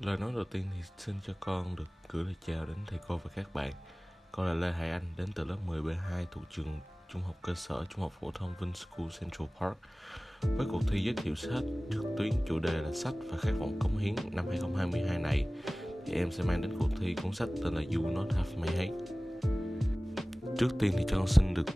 Lời nói đầu tiên thì xin cho con được gửi lời chào đến thầy cô và các bạn. Con là Lê Hải Anh, đến từ lớp 10B2 thuộc trường Trung học cơ sở Trung học phổ thông Vinh School Central Park. Với cuộc thi giới thiệu sách trực tuyến, chủ đề là sách và khát vọng cống hiến năm 2022 này, thì em sẽ mang đến cuộc thi cuốn sách tên là You Not Have My Hate. Trước tiên thì cho con xin được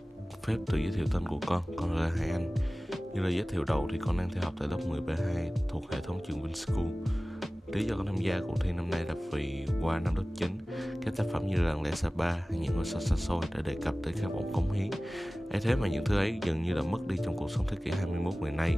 phép tự giới thiệu tên của con. Con là Hải Anh. Như lời giới thiệu đầu thì con đang theo học tại lớp 10B2 thuộc hệ thống trường Vinh School Lý do con tham gia cuộc thi năm nay là vì qua năm lớp 9, các tác phẩm như Làng lẽ Sapa hay những ngôi sao xa xôi đã đề cập tới khát vọng cống hiến. ấy thế mà những thứ ấy dường như đã mất đi trong cuộc sống thế kỷ 21 ngày nay.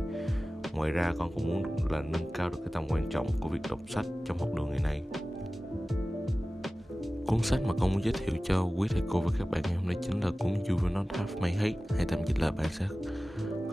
Ngoài ra con cũng muốn là nâng cao được cái tầm quan trọng của việc đọc sách trong học đường ngày nay. Cuốn sách mà con muốn giới thiệu cho quý thầy cô và các bạn ngày hôm nay chính là cuốn You Will Not Have My Hate hay tạm dịch là bạn sẽ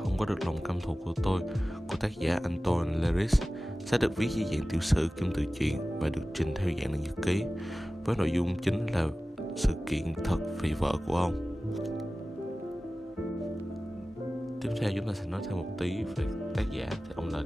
không có được lòng căm thù của tôi của tác giả Anton Leris sẽ được viết dưới dạng tiểu sử kim tự truyện và được trình theo dạng là nhật ký với nội dung chính là sự kiện thật về vợ của ông. Tiếp theo chúng ta sẽ nói thêm một tí về tác giả thì ông là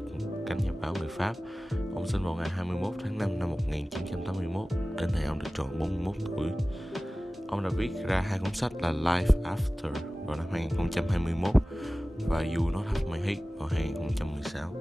cánh nhà báo người Pháp. Ông sinh vào ngày 21 tháng 5 năm 1981, đến nay ông được tròn 41 tuổi. Ông đã viết ra hai cuốn sách là Life After vào năm 2021 và You Not Have My Hate vào 2016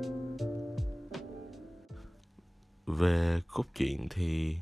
về cốt truyện thì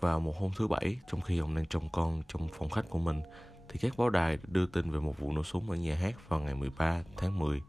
vào một hôm thứ bảy trong khi ông đang trông con trong phòng khách của mình thì các báo đài đưa tin về một vụ nổ súng ở nhà hát vào ngày 13 tháng 10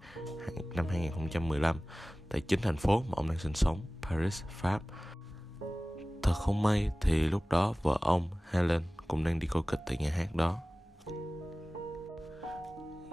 năm 2015 tại chính thành phố mà ông đang sinh sống, Paris, Pháp. Thật không may thì lúc đó vợ ông, Helen, cũng đang đi coi kịch tại nhà hát đó.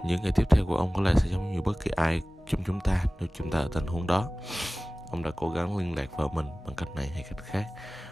Những ngày tiếp theo của ông có lẽ sẽ giống như bất kỳ ai trong chúng ta nếu chúng ta ở tình huống đó. Ông đã cố gắng liên lạc vợ mình bằng cách này hay cách khác.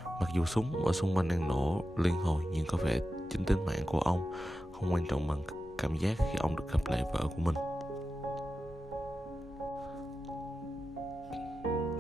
Mặc dù súng ở xung quanh đang nổ liên hồi, nhưng có vẻ chính tính mạng của ông không quan trọng bằng cảm giác khi ông được gặp lại vợ của mình.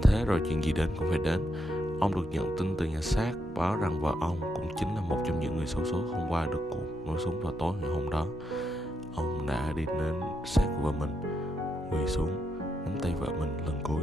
Thế rồi chuyện gì đến cũng phải đến. Ông được nhận tin từ nhà xác báo rằng vợ ông cũng chính là một trong những người xấu số hôm qua được cuộc nổ súng vào tối ngày hôm đó. Ông đã đi đến xác của vợ mình, quỳ xuống, nắm tay vợ mình lần cuối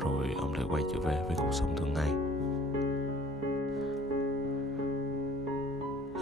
rồi ông lại quay trở về với cuộc sống thường ngày.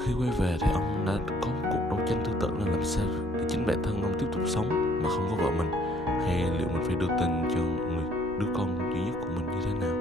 Khi quay về thì ông đã có một cuộc đấu tranh tư tưởng là làm sao để chính bản thân ông tiếp tục sống mà không có vợ mình? Hay liệu mình phải đưa tình cho người đứa con duy nhất của mình như thế nào?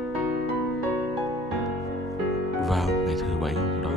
Vào ngày thứ bảy hôm đó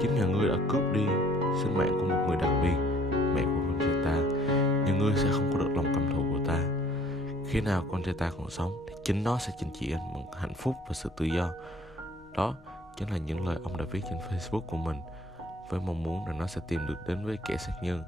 chính nhà ngươi đã cướp đi sinh mạng của một người đặc biệt ngươi sẽ không có được lòng căm thù của ta. Khi nào con trai ta còn sống thì chính nó sẽ trình chỉ anh một hạnh phúc và sự tự do. Đó chính là những lời ông đã viết trên facebook của mình, với mong muốn rằng nó sẽ tìm được đến với kẻ sát nhân,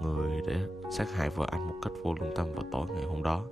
người để sát hại vợ anh một cách vô lương tâm vào tối ngày hôm đó.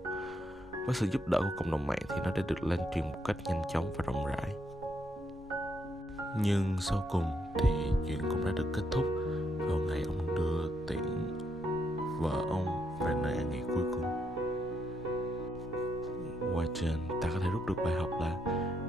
Với sự giúp đỡ của cộng đồng mạng thì nó đã được lan truyền một cách nhanh chóng và rộng rãi. Nhưng sau cùng thì chuyện cũng đã được kết thúc vào ngày ông đưa tiễn vợ ông về nơi an nghỉ cuối cùng. Qua trên ta có thể rút được bài học là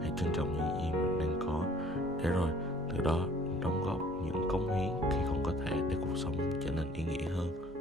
hãy trân trọng những gì mình đang có. Để rồi từ đó đóng góp những cống hiến khi không có thể để cuộc sống trở nên ý nghĩa hơn.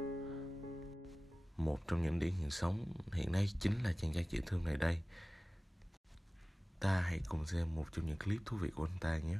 Một trong những điển hiện sống hiện nay chính là chàng trai dễ thương này đây. Ta hãy cùng xem một trong những clip thú vị của anh ta nhé.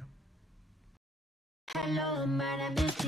Hello, my name is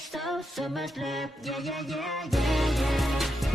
so, so much left. Yeah, yeah, yeah, yeah, yeah.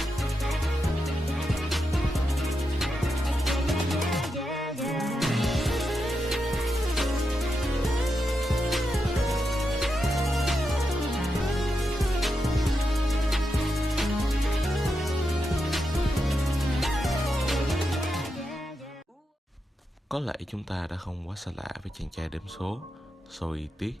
Có lẽ chúng ta đã không quá xa lạ với chàng trai đếm số, Soi Tiết.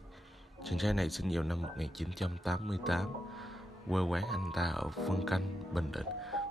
Chàng trai này sinh vào năm 1988, quê quán anh ta ở Vân Canh, Bình Định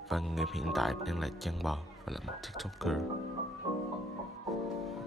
và nghề nghiệp hiện tại đang là chăn bò và là một tiktoker.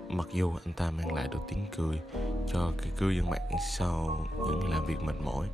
Mặc dù anh ta mang lại được tiếng cười cho cái cư dân mạng sau những làm việc mệt mỏi,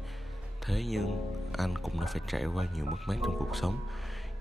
thế nhưng anh cũng đã phải trải qua nhiều mất mát trong cuộc sống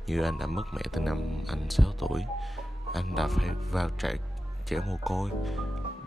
như anh đã mất mẹ từ năm anh 6 tuổi anh đã phải vào trại trẻ mồ côi,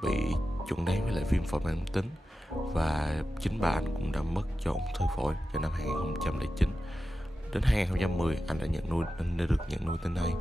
bị chuẩn đoán với lại viêm phổi mãn tính. Và chính bà anh cũng đã mất do ung thư phổi vào năm 2009 đến 2010 anh đã nhận nuôi, anh đã được nhận nuôi tới nay.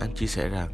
Anh chia sẻ rằng,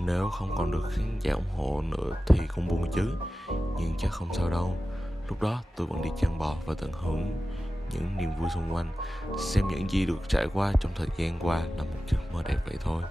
nếu không còn được khán giả ủng hộ nữa thì cũng buồn chứ, nhưng chắc không sao đâu. Lúc đó, tôi vẫn đi chăn bò và tận hưởng những niềm vui xung quanh, xem những gì được trải qua trong thời gian qua là một giấc mơ đẹp vậy thôi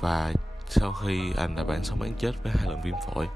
và sau khi anh đã bán sống bán chết với hai lần viêm phổi,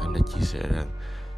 anh đã chia sẻ rằng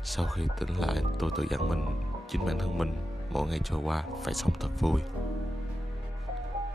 sau khi tỉnh lại, tôi tự dặn mình, chính bản thân mình mỗi ngày trôi qua phải sống thật vui.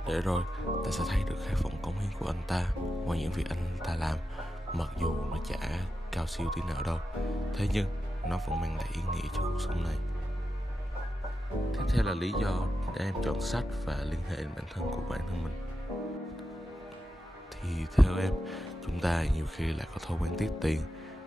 Để rồi, ta sẽ thấy được khát vọng cống hiến của anh ta qua những việc anh ta làm, mặc dù nó chả cao siêu tí nào đâu. Thế nhưng, nó vẫn mang lại ý nghĩa cho cuộc sống này. Tiếp theo là lý do để em chọn sách và liên hệ bản thân của bản thân mình thì theo em, chúng ta nhiều khi lại có thói quen tiết tiền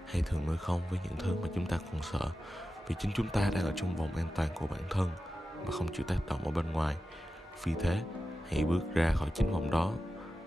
hay thường nói không với những thứ mà chúng ta còn sợ. Vì chính chúng ta đang ở trong vòng an toàn của bản thân mà không chịu tác động ở bên ngoài. Vì thế, hãy bước ra khỏi chính vòng đó.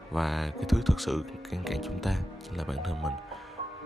Và cái thứ thực sự ngăn cản chúng ta chính là bản thân mình.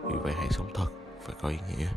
Vì vậy hãy sống thật và có ý nghĩa.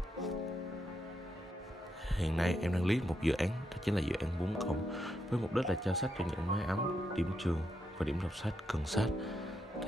Hiện nay em đang lý một dự án, đó chính là dự án 4 cộng, với mục đích là trao sách cho những mái ấm, điểm trường và điểm đọc sách cần sách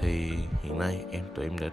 thì hiện nay em tụi em đã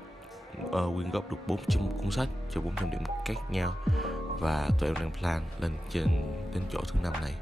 uh, quyên góp được 400 cuốn sách cho 400 điểm khác nhau và tụi em đang plan lên trên đến chỗ thứ năm này.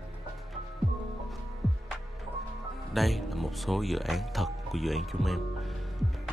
Đây là một số dự án thật của dự án chúng em.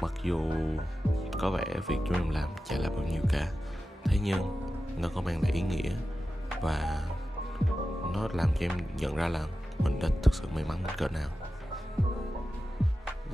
Mặc dù có vẻ việc chúng em làm chả là bao nhiêu cả thế nhưng nó có mang lại ý nghĩa và nó làm cho em nhận ra là mình đã thực sự may mắn đến cỡ nào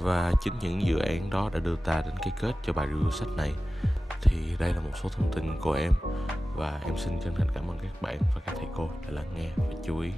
và chính những dự án đó đã đưa ta đến cái kết cho bài review sách này. Thì đây là một số thông tin của em. Và em xin chân thành cảm ơn các bạn và các thầy cô đã lắng nghe và chú ý.